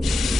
That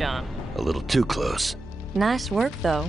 John. A little too close. Nice work, though.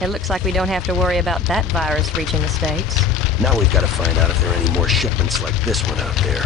It looks like we don't have to worry about that virus reaching the States. Now we've got to find out if there are any more shipments like this one out there.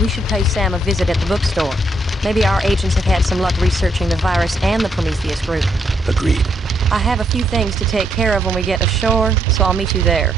We should pay Sam a visit at the bookstore. Maybe our agents have had some luck researching the virus and the Prometheus group. Agreed. I have a few things to take care of when we get ashore, so I'll meet you there.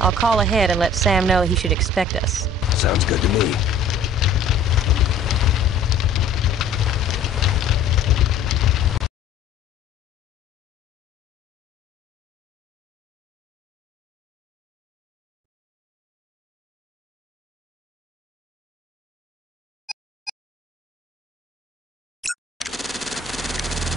I'll call ahead and let Sam know he should expect us. Sounds good to me.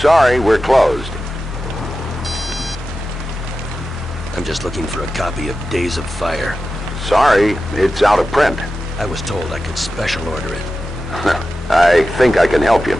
Sorry, we're closed. I'm just looking for a copy of Days of Fire. Sorry, it's out of print. I was told I could special order it. I think I can help you.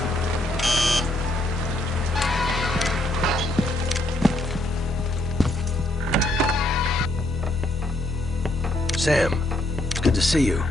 Sam, it's good to see you.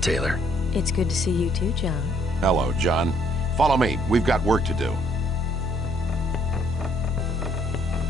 Taylor. It's good to see you too, John. Hello, John. Follow me. We've got work to do.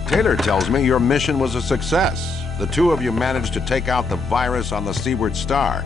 Taylor tells me your mission was a success. The two of you managed to take out the virus on the Seaward Star.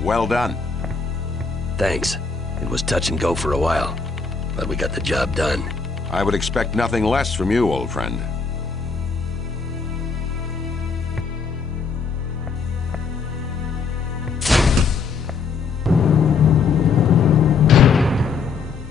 Well done. Thanks. It was touch and go for a while, but we got the job done. I would expect nothing less from you, old friend.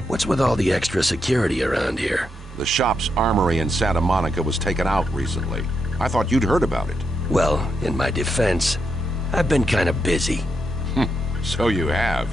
What's with all the extra security around here? The shop's armory in Santa Monica was taken out recently. I thought you'd heard about it. Well, in my defense, I've been kind of busy. So you have.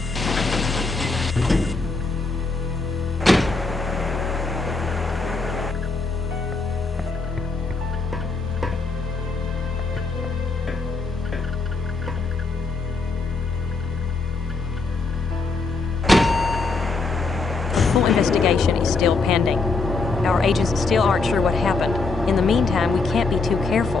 Be too careful.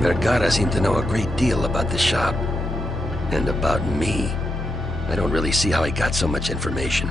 Vergara seemed to know a great deal about the shop. And about me. I don't really see how he got so much information.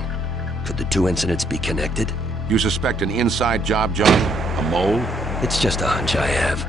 Could the two incidents be connected? You suspect an inside job, John? A mole? It's just a hunch I have.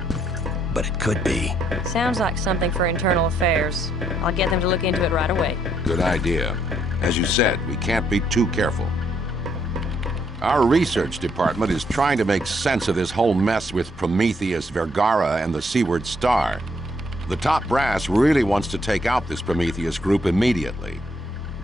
But it could be. Sounds like something for internal affairs. I'll get them to look into it right away. Good idea. As you said, we can't be too careful. Our research department is trying to make sense of this whole mess with Prometheus, Vergara, and the Seaward Star. The top brass really wants to take out this Prometheus group immediately.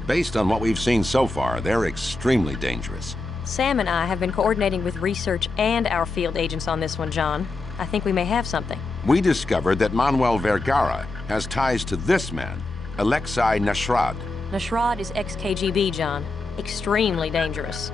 Based on what we've seen so far, they're extremely dangerous. Sam and I have been coordinating with research and our field agents on this one, John. I think we may have something. We discovered that Manuel Vergara has ties to this man, Alexei Nashrad. Nashrad is ex-KGB, John. Extremely dangerous.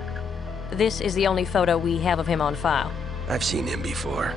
This is the only photo we have of him on file. I've seen him before.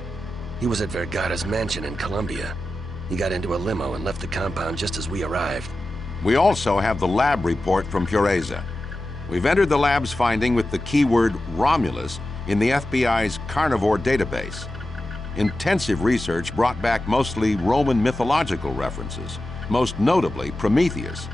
He was at Vergara's mansion in Colombia. He got into a limo and left the compound just as we arrived. We also have the lab report from Pureza. We've entered the lab's finding with the keyword Romulus in the FBI's carnivore database. Intensive research brought back mostly Roman mythological references, most notably Prometheus.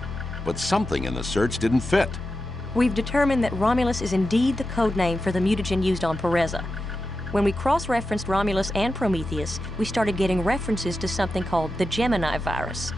But something in the search didn't fit. We've determined that Romulus is indeed the code name for the mutagen used on Pereza. When we cross-referenced Romulus and Prometheus, we started getting references to something called the Gemini virus.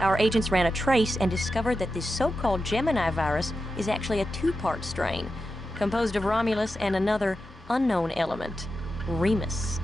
Our agents ran a trace and discovered that this so-called Gemini virus is actually a two-part strain, composed of Romulus and another unknown element, Remus.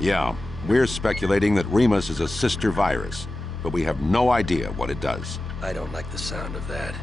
Yeah, We're speculating that Remus is a sister virus, but we have no idea what it does. I don't like the sound of that.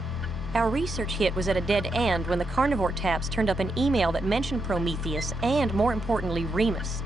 Our research hit was at a dead end when the carnivore taps turned up an email that mentioned Prometheus and, more importantly, Remus.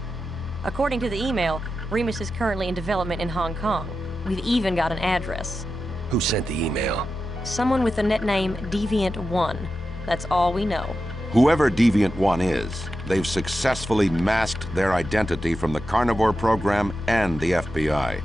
According to the email, Remus is currently in development in Hong Kong. We've even got an address. Who sent the email? Someone with the net name Deviant1. That's all we know. Whoever Deviant One is, they've successfully masked their identity from the Carnivore program and the FBI.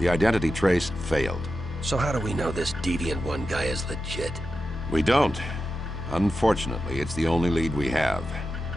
The identity trace failed. So how do we know this Deviant One guy is legit? We don't. Unfortunately, it's the only lead we have.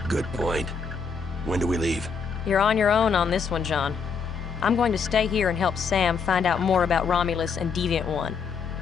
Good point. When do we leave? You're on your own on this one, John. I'm going to stay here and help Sam find out more about Romulus and Deviant One.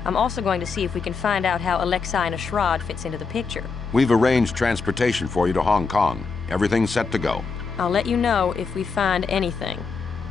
I'm also going to see if we can find out how Alexei and Nashrad fits into the picture. We've arranged transportation for you to Hong Kong. Everything's set to go. I'll let you know if we find anything.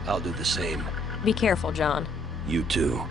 I'll do the same. Be careful, John. You too.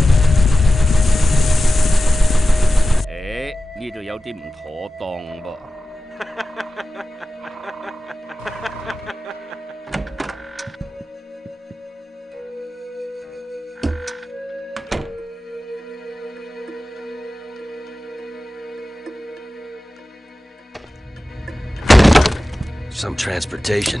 Some transportation.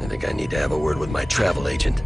I think I need to have a word with my travel agent.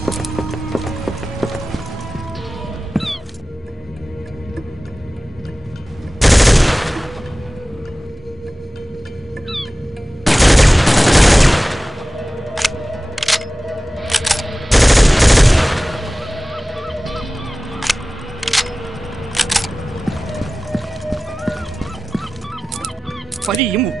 Đi 幕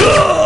Ugh!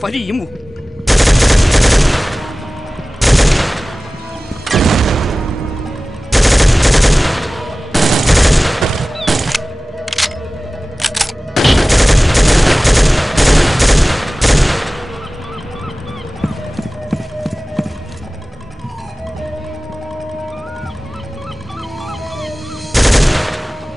Phải.